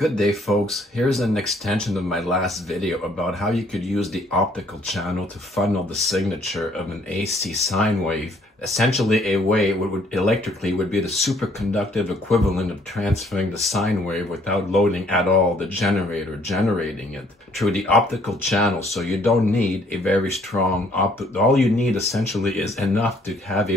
Good day folks, here's an extension of my last video about how you could use the optical channel to funnel the signature of an AC sine wave. Essentially a wave would electrically would be the superconductive equivalent of transferring the sine wave without loading at all the generator generating it through the optical channel. So you don't need a very strong optic. All you need essentially is enough to have a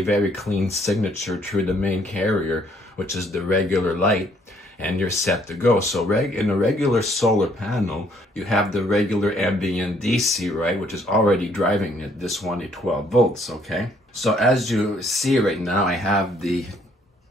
very clean signature through the main carrier, which is the regular light and you're set to go. So reg in a regular solar panel, you have the regular ambient DC, right, which is already driving it, this one at 12 volts, okay? So as you see right now, I have the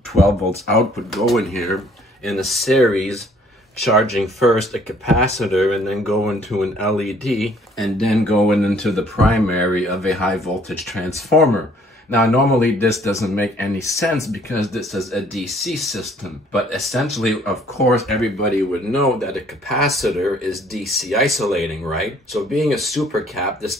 12 volts output going here in a series charging first a capacitor and then going to an LED and then going into the primary of a high voltage transformer. Now, normally this doesn't make any sense because this is a DC system, but essentially, of course, everybody would know that a capacitor is DC isolating, right? So being a super cap, this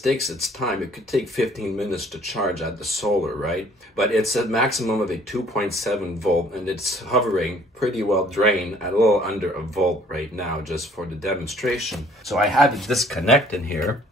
takes its time. It could take 15 minutes to charge at the solar, right? But it's a maximum of a 2.7 volt and it's hovering pretty well drained at a little under a volt right now, just for the demonstration. So I have it disconnected here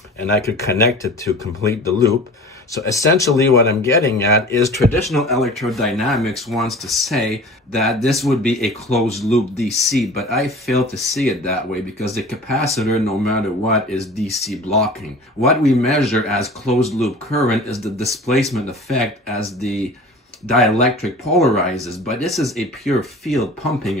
and I could connect it to complete the loop. So essentially what I'm getting at is traditional electrodynamics wants to say that this would be a closed loop DC, but I fail to see it that way because the capacitor, no matter what, is DC blocking. What we measure as closed loop current is the displacement effect as the dielectric polarizes, but this is a pure field pumping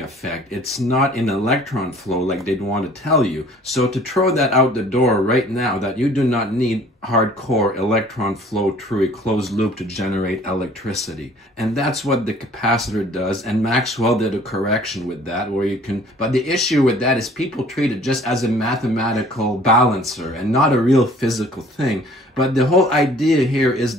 effect. It's not an electron flow like they'd want to tell you. So to throw that out the door right now, that you do not need hardcore electron flow through a closed loop to generate electricity. And that's what the capacitor does. And Maxwell did a correction with that where you can, but the issue with that is people treat it just as a mathematical balancer and not a real physical thing. But the whole idea here is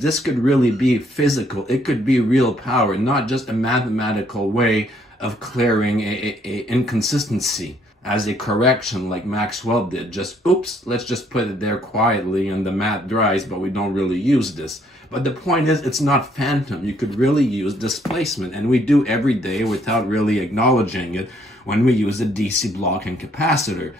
this could really be physical. It could be real power, not just a mathematical way of clearing a, a, a inconsistency as a correction like Maxwell did. Just, oops, let's just put it there quietly and the math dries, but we don't really use this. But the point is, it's not phantom. You could really use displacement, and we do every day without really acknowledging it when we use a DC blocking capacitor.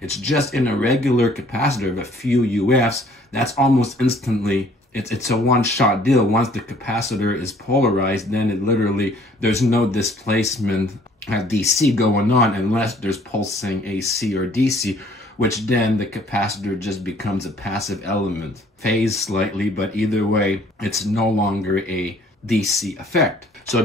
It's just in a regular capacitor of a few UFs, that's almost instantly it's it's a one shot deal. Once the capacitor is polarized, then it literally there's no displacement DC going on unless there's pulsing AC or DC, which then the capacitor just becomes a passive element. Phase slightly, but either way, it's no longer a DC effect. So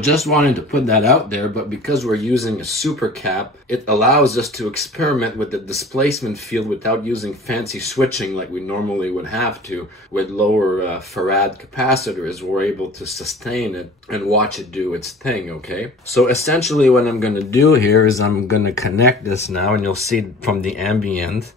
just wanted to put that out there, but because we're using a super cap, it allows us to experiment with the displacement field without using fancy switching like we normally would have to with lower uh, farad capacitors. We're able to sustain it and watch it do its thing, okay? So essentially what I'm gonna do here is I'm gonna connect this now and you'll see from the ambient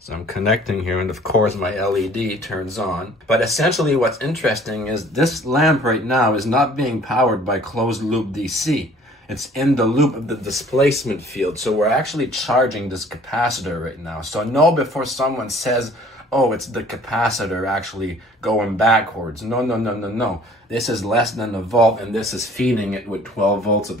so I'm connecting here, and of course my LED turns on. But essentially what's interesting is this lamp right now is not being powered by closed loop DC. It's in the loop of the displacement field. So we're actually charging this capacitor right now. So know before someone says, oh, it's the capacitor actually going backwards. No, no, no, no, no. This is less than a volt, and this is feeding it with 12 volts of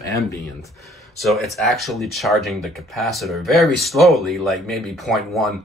ambient. So it's actually charging the capacitor very slowly, like maybe 0.1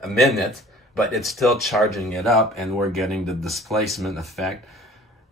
a minute, but it's still charging it up and we're getting the displacement effect.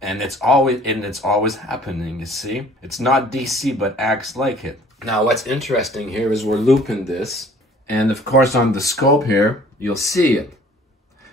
And it's always and it's always happening, you see? It's not DC but acts like it. Now what's interesting here is we're looping this and of course on the scope here, you'll see it.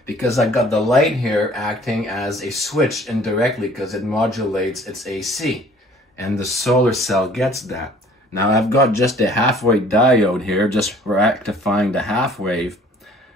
Because I got the light here acting as a switch indirectly because it modulates its AC. And the solar cell gets that. Now I've got just a half wave diode here just rectifying the half wave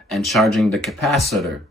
and charging the capacitor.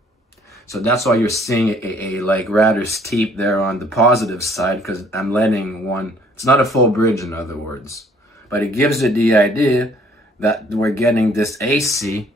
So that's why you're seeing a, a, like rather steep there on the positive side because I'm letting one, it's not a full bridge in other words, but it gives you the idea that we're getting this AC.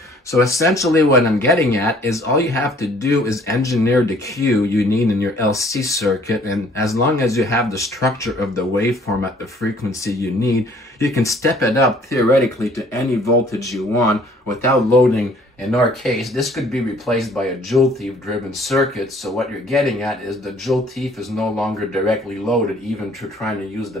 So essentially what I'm getting at is all you have to do is engineer the Q you need in your LC circuit and as long as you have the structure of the waveform at the frequency you need, you can step it up theoretically to any voltage you want without loading in our case, this could be replaced by a joule thief driven circuit. So what you're getting at is the joule thief is no longer directly loaded, even through trying to use the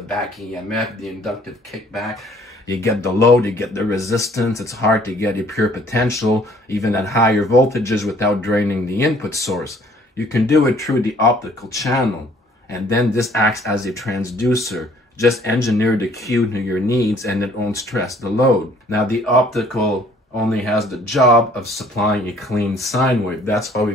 back EMF, the inductive kickback. You get the load, you get the resistance. It's hard to get a pure potential, even at higher voltages without draining the input source. You can do it through the optical channel. And then this acts as a transducer. Just engineer the Q to your needs and it won't stress the load. Now the optical only has the job of supplying a clean sine wave. That's why we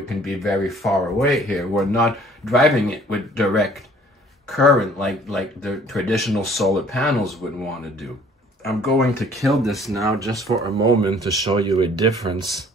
can be very far away here. We're not driving it with direct current like, like the traditional solar panels would want to do. I'm going to kill this now just for a moment to show you a difference.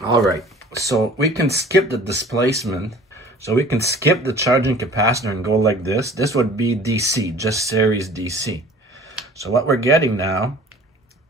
All right, so we can skip the displacement so we can skip the charging capacitor and go like this. This would be DC, just series DC. So what we're getting now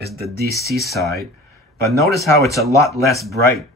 is the DC side. But notice how it's a lot less bright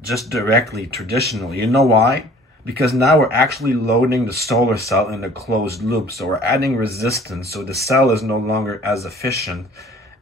just directly traditionally. You know why? Because now we're actually loading the solar cell in a closed loop. So we're adding resistance. So the cell is no longer as efficient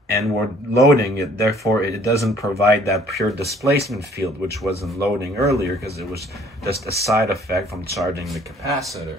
and we're loading it. Therefore, it doesn't provide that pure displacement field, which wasn't loading earlier because it was just a side effect from charging the capacitor.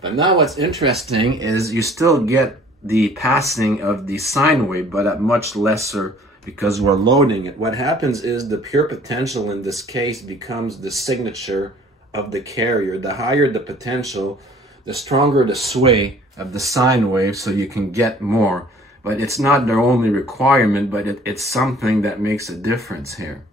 But now what's interesting is you still get the passing of the sine wave, but at much lesser because we're loading it. What happens is the pure potential in this case becomes the signature of the carrier. The higher the potential, the stronger the sway of the sine wave so you can get more but it's not their only requirement, but it, it's something that makes a difference here.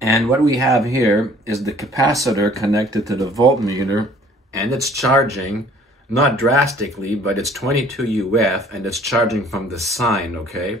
And what we have here is the capacitor connected to the voltmeter and it's charging, not drastically, but it's 22 UF and it's charging from the sine, okay?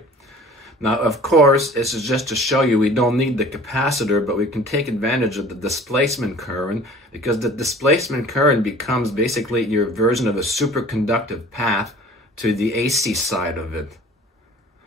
Now, of course, this is just to show you we don't need the capacitor, but we can take advantage of the displacement current because the displacement current becomes basically your version of a superconductive path to the AC side of it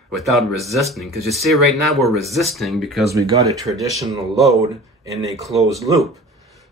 without resisting. Because you see, right now we're resisting because we got a traditional load in a closed loop.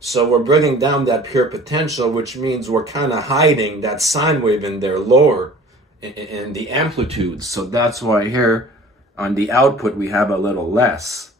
So we're bringing down that pure potential, which means we're kind of hiding that sine wave in there lower in, in the amplitudes. So that's why here on the output we have a little less.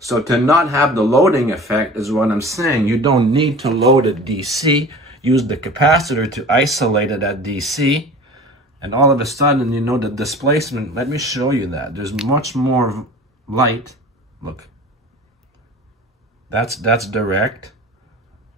So to not have the loading effect is what I'm saying. You don't need to load at DC. Use the capacitor to isolate it at DC and all of a sudden you know the displacement let me show you that there's much more light look that's that's direct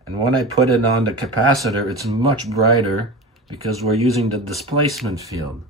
and when I put it on the capacitor it's much brighter because we're using the displacement field.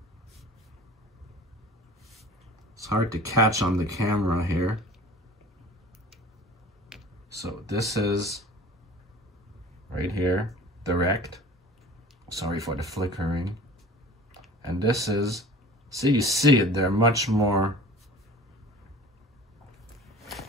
It's hard to catch on the camera here. So this is right here direct. Sorry for the flickering. And this is, see, you see it, they're much more.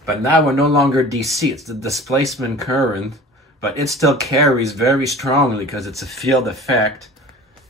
But now we're no longer DC, it's the displacement current, but it still carries very strongly because it's a field effect,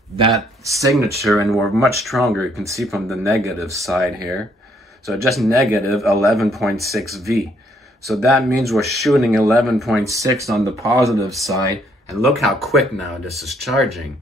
that signature, and we're much stronger. You can see from the negative side here. So just negative 11.6 V. So that means we're shooting 11.6 on the positive side. And look how quick now this is charging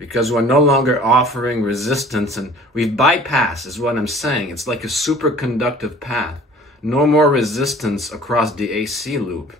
because we're no longer offering resistance and we've bypassed is what I'm saying. It's like a superconductive path. No more resistance across the AC loop.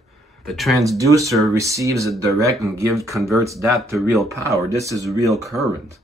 The transducer receives it direct and gives converts that to real power. This is real current.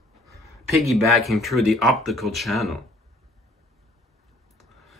Piggybacking through the optical channel.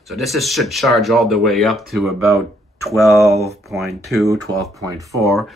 So this is, should charge all the way up to about 12.2, 12.4.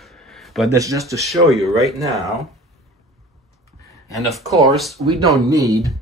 But that's just to show you right now and of course, we don't need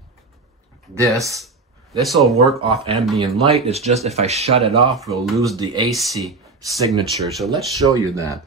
this. This will work off ambient light. It's just if I shut it off, we'll lose the AC signature. So let's show you that.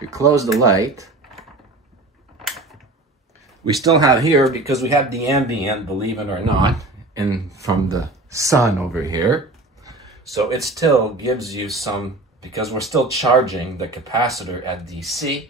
We close the light. We still have here, because we have the ambient, believe it or not, in from the sun over here. So it still gives you some, because we're still charging the capacitor at DC.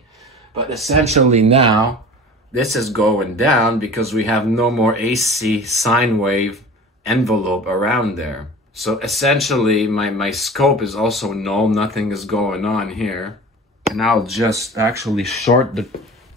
But essentially now, this is going down because we have no more AC sine wave envelope around there. So essentially my, my scope is also null, nothing is going on here. And I'll just actually short the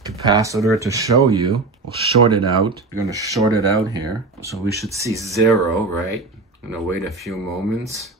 capacitor to show you. We'll short it out. We're gonna short it out here. So we should see zero, right? I'm gonna wait a few moments.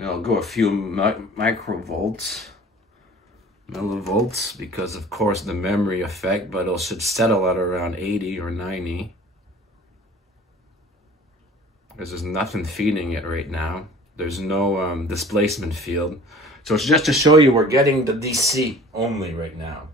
I'll go a few mi microvolts. millivolts because of course the memory effect, but it should settle at around 80 or 90. There's nothing feeding it right now. There's no um, displacement field. So it's just to show you we're getting the DC only right now.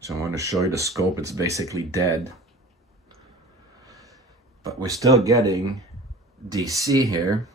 So I want to show you the scope. It's basically dead. But we're still getting DC here.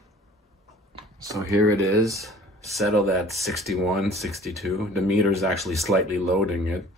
So here it is, settled at 61, 62. The meter is actually slightly loading it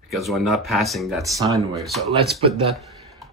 because we're not passing that sine wave. So let's put that,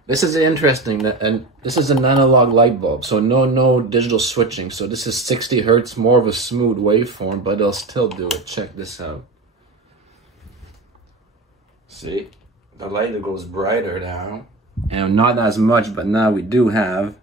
this is interesting, that, and this is an analog light bulb, so no no digital switching. So this is 60 hertz, more of a smooth waveform, but it'll still do it. Check this out. See, the light goes brighter now. And not as much, but now we do have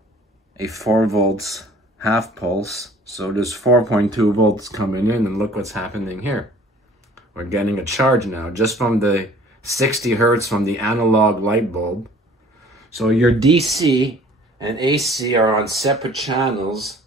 a 4 volts half pulse. So there's 4.2 volts coming in and look what's happening here. We're getting a charge now just from the 60 hertz from the analog light bulb. So your DC and AC are on separate channels,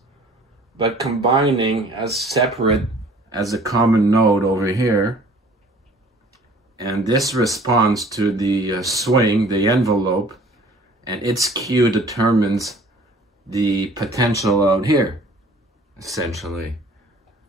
but combining as separate as a common node over here. And this responds to the uh, swing, the envelope, and its Q determines the potential out here, essentially.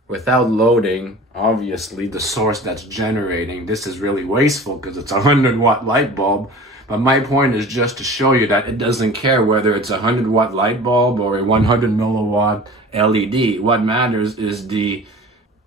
Without loading, obviously, the source that's generating, this is really wasteful because it's a 100 watt light bulb. But my point is just to show you that it doesn't care whether it's a 100 watt light bulb or a 100 milliwatt LED. What matters is the,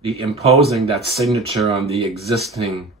the imposing that signature on the existing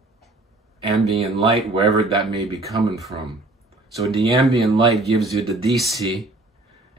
ambient light, wherever that may be coming from. So the ambient light gives you the DC,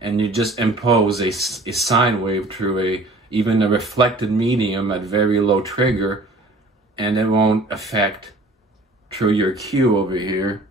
and you just impose a, a sine wave through a even a reflected medium at very low trigger, and it won't affect through your Q over here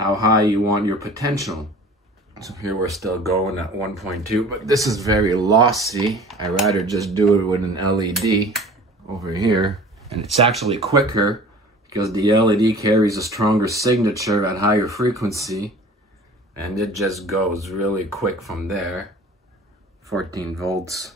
how high you want your potential. So here we're still going at 1.2, but this is very lossy. I'd rather just do it with an LED over here. And it's actually quicker because the LED carries a stronger signature at higher frequency and it just goes really quick from there 14 volts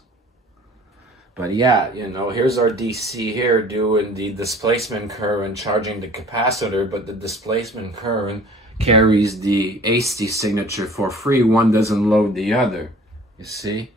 but yeah you know here's our DC here doing the displacement current charging the capacitor but the displacement current carries the AC signature for free. One doesn't load the other. You see?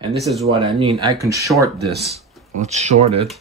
And this is what I mean. I can short this. Let's short it.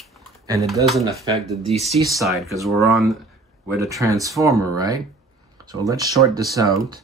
And it doesn't affect the DC side because we're on with a transformer right? So let's short this out.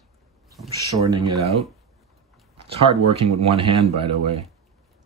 I'm shortening it out. It's hard working with one hand, by the way.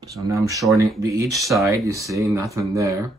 So now I'm shortening the each side, you see, nothing there.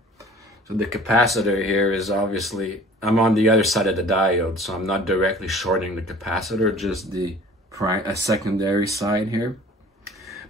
So the capacitor here is obviously, I'm on the other side of the diode, so I'm not directly shorting the capacitor, just the a uh, secondary side here.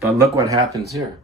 But look what happens here.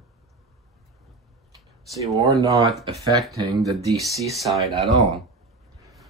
See, we're not affecting the DC side at all.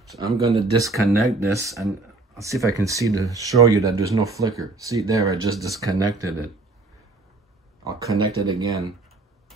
So I'm going to disconnect this and I'll see if I can see to show you that there's no flicker. See there, I just disconnected it. I'll connect it again.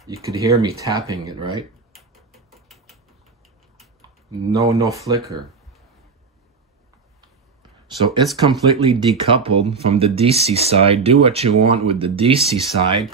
You could hear me tapping it, right? No, no flicker. So it's completely decoupled from the DC side. Do what you want with the DC side.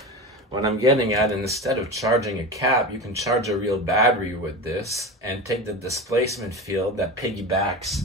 What I'm getting at, instead of charging a cap, you can charge a real battery with this and take the displacement field that piggybacks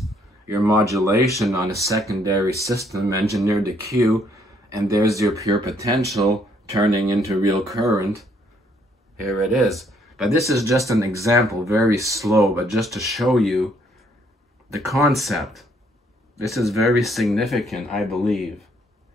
your modulation on a secondary system, engineer the Q, and there's your pure potential turning into real current. Here it is. But this is just an example, very slow, but just to show you the concept. This is very significant, I believe,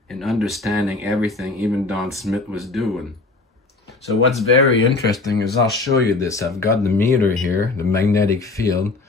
in understanding everything even Don Smith was doing. So what's very interesting is I'll show you this. I've got the meter here, the magnetic field,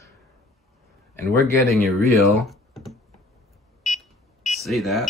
and we're getting a real, see that?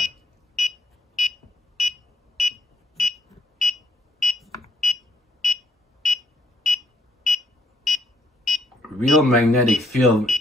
Real magnetic field,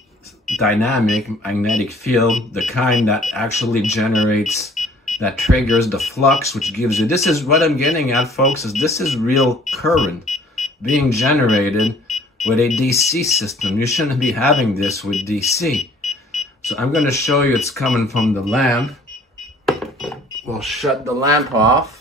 dynamic magnetic field, the kind that actually generates, that triggers the flux, which gives you, this is what I'm getting at, folks, is this is real current being generated with a DC system. You shouldn't be having this with DC. So I'm going to show you it's coming from the lamp. We'll shut the lamp off.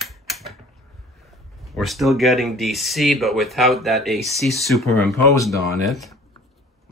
We're still getting DC, but without that AC superimposed on it.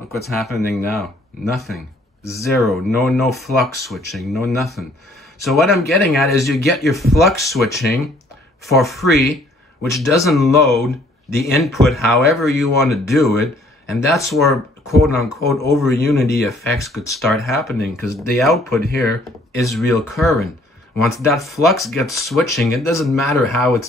Look what's happening now. Nothing. Zero. No, no flux switching. No nothing. So what I'm getting at is you get your flux switching for free, which doesn't load the input however you want to do it. And that's where quote unquote over unity effects could start happening because the output here is real current. Once that flux gets switching, it doesn't matter how it's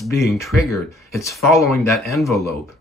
being triggered. It's following that envelope.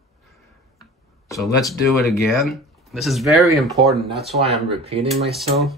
So let's do it again. This is very important. That's why I'm repeating myself.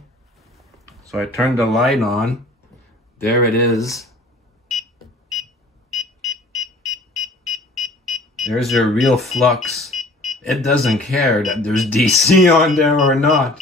So I turn the light on. There it is. There's your real flux. It doesn't care that there's DC on there or not.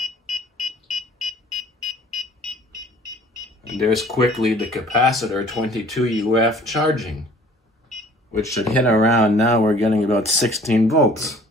And there's quickly the capacitor 22 UF charging, which should hit around now we're getting about 16 volts.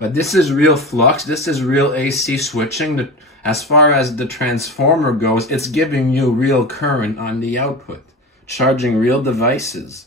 But this is real flux, this is real AC switching. As far as the transformer goes, it's giving you real current on the output, charging real devices.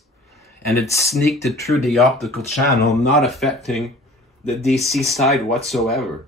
And it sneaked it through the optical channel, not affecting the DC side whatsoever.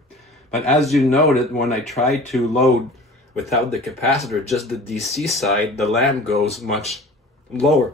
But as you noted, when I try to load without the capacitor, just the DC side, the lamp goes much lower.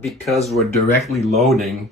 Because we're directly loading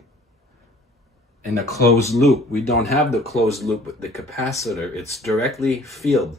in a closed loop. We don't have the closed loop with the capacitor. It's directly field.